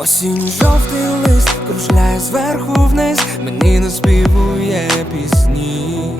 Осінь жовтий лист кружляє зверху вниз, мені наспівує пісні.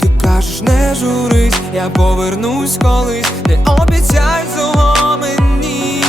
Ти кажеш, не журись, я повернусь колись, не обіцяй цього мені.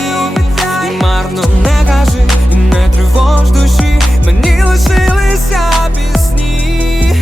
І марно не кажи, і не тривож душі, мені лишилися пісні.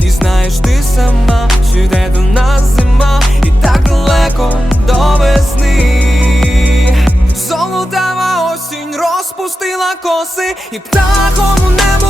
Ти знаєш, ти сама, що йде до нас зима, і так далеко коси, і птахом у небо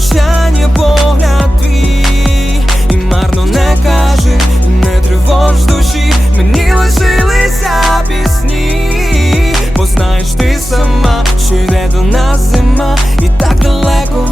прощання погляд твій. І марно не кажи, не тривож душі, мені лишилися пісні, бо знаєш ти сама, що йде до нас зима, і так далеко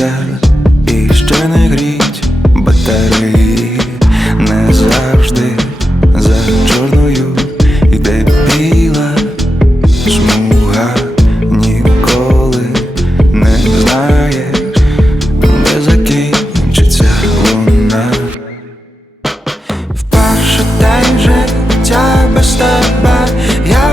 почуття і ще не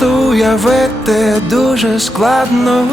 Просто уявити дуже складно.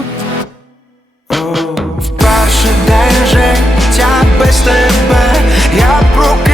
Вперше день життя без тебе я прокинусь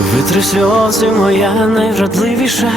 Витри сльози, моя найвродливіша,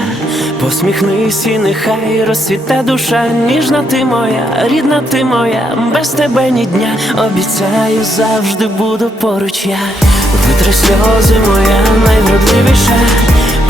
посміхнись і нехай розцвіте душа, ніжна ти моя, рідна ти моя, без тебе ні дня, обіцяю, завжди буду поруч я. Витри сльози, моя найвродливіша,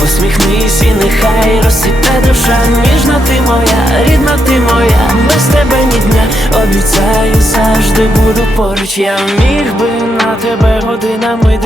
Посміхнись і нехай розцвіте душа, ніжна ти моя, рідна ти моя, без тебе ні дня. Обіцяю, завжди буду поруч. Я. Міг би на тебе годинами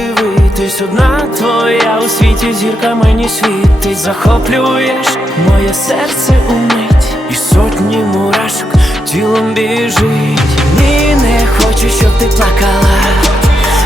дивитись. Одна твоя у світі зірка мені світить, захоплюєш моє серце умить, і сотні мурашок тілом біжить. Ні, не хочу, щоб ти плакала.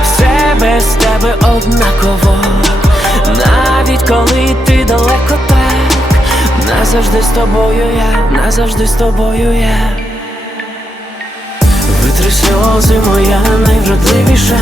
Все без тебе однаково, навіть коли ти далеко так, назавжди з тобою я, назавжди з тобою я. Витри сльози моя найвродливіша,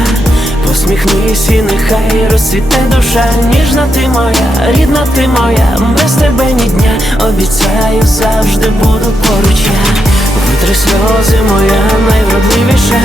посміхнись і нехай розцвіте душа, ніжна ти моя, рідна ти моя, без тебе ні дня обіцяю, завжди буду поруч я. Витри сльози моя найвродливіша,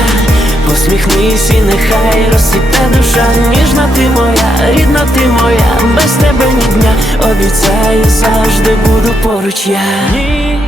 посміхнись і нехай розцвіте душа, ніжна ти моя, рідна ти моя, без тебе ні дня обіцяю, завжди буду поруч я. Ніч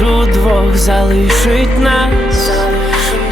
удвох залишить нас.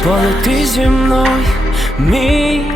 Полети зі мною, мій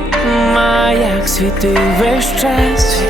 маяк світи весь час,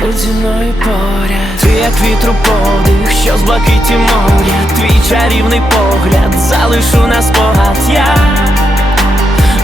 будь зі мною поряд, ти як вітру подих, що з блакиті моря, твій чарівний погляд, залишу нас спогад. Я,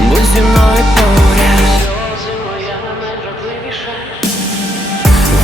будь зі мною поряд.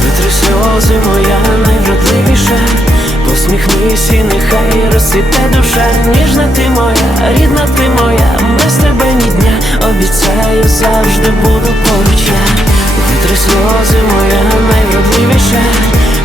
Витри сльози моя найвродливіша, посміхнись і нехай розцвіте душа, ніжна ти моя, рідна ти моя, обіцяю, завжди буду поруч я. Витри сльози моя найвродливіша,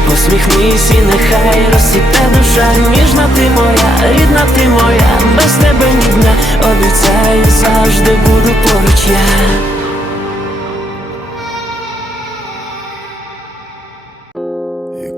посміхнись і нехай розцвіте душа, ніжна ти моя, рідна ти моя, без тебе ні дня обіцяю, завжди буду поруч я.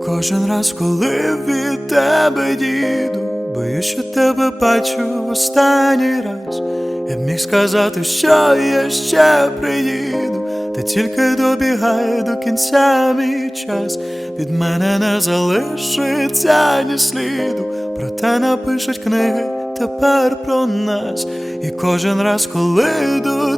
Кожен раз, коли від тебе діду, боюсь, що тебе бачу останній раз. Я міг сказати, що я ще приїду, та тільки добігає до кінця мій час. Від мене не залишиться ні сліду, проте напишуть книги тепер про нас. І кожен раз, коли до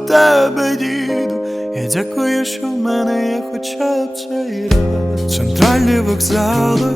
тебе діду, я дякую, що в мене є хоча б цей раз. Центральні вокзали,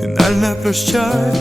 фінальне прощай,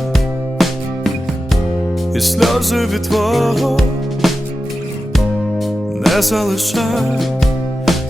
і сльози від твого не залишай.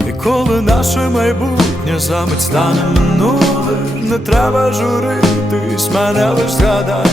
І коли наше майбутнє замить стане минулим, не треба журитись, мене лиш згадай.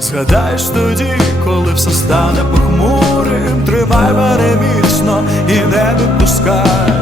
Згадаєш тоді, коли все стане похмурим, тримай мене міцно і не відпускай.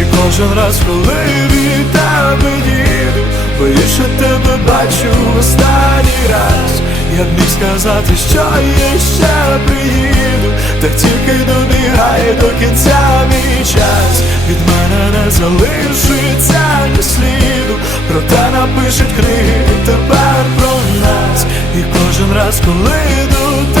І кожен раз, коли від тебе їду, боюсь, що тебе бачу в останній раз. Я б міг сказати, що я ще приїду, та тільки добігає до кінця мій час. Від мене не залишиться ні сліду, проте напишуть книги тепер про нас. І кожен раз, коли до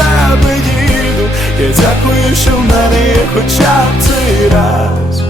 тебе їду, я дякую, що в мене є хоча б цей раз.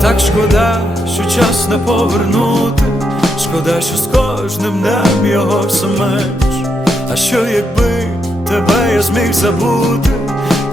Так шкода, що час не повернути. Шкода, що з кожним днем його все менш. А що якби тебе я зміг забути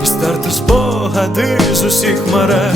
і стерти спогади з усіх мереж.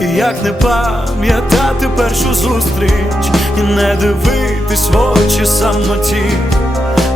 І як не пам'ятати першу зустріч і не дивитись в очі самоті.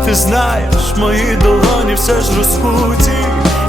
Ти знаєш, мої долоні все ж розкуті,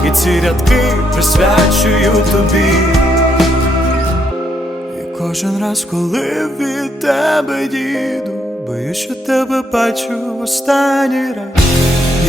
і ці рядки присвячую тобі. Кожен раз, коли від тебе діду, боюсь, що тебе бачу в останній раз.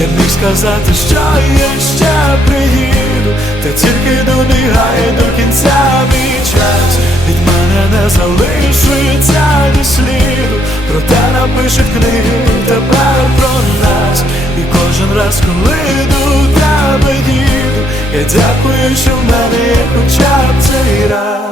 Я міг сказати, що я ще приїду, та тільки добігає до кінця мій час. Від мене не залишиться ні сліду, проте напишуть книги тепер про нас. І кожен раз, коли до тебе їду, я дякую, що в мене є хоча б цей раз.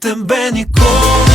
тебе ніколи.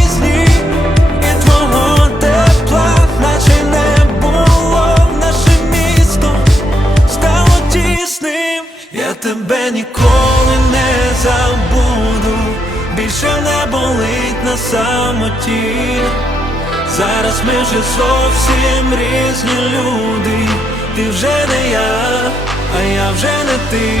Зараз ми вже зовсім різні люди, ти вже не я, а я вже не ти,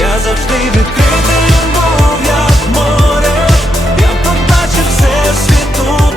я завжди відкритий був як море, я побачив все світу.